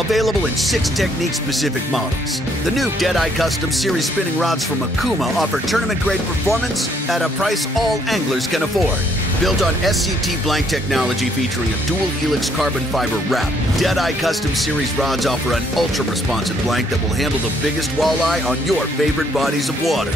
Available in six technique specific models. The new Deadeye Custom Series spinning rods from Okuma offer tournament grade performance at a price all anglers can afford. Built on SCT blank technology featuring a dual helix carbon fiber wrap, Deadeye Custom Series rods offer an ultra responsive blank that will handle the biggest walleye on your favorite bodies of water.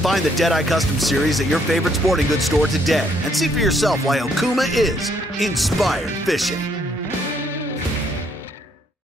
Find the Deadeye Custom Series at your favorite sporting goods store today and see for yourself why Okuma is inspired fishing.